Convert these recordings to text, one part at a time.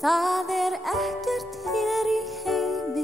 Það er ekkert hér í heimi,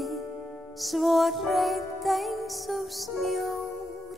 svo reynd eins og snjór.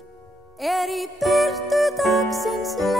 Er í byrtu dagsins leikur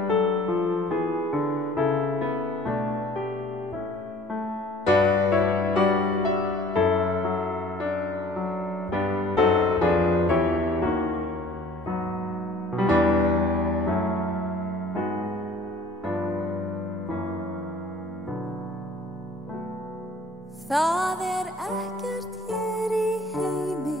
Það er ekkert hér í heimi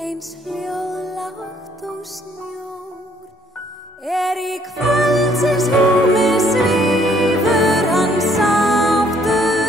eins hljóðlátt og snjór. Er í kvöldsins húmi svífur hann sáttur.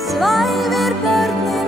Svæfir börnin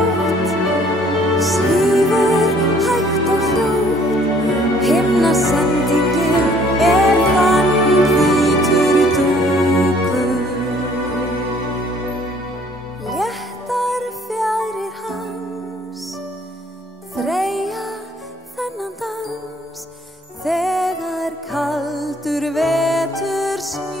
dans þegar kaldur vetur snjó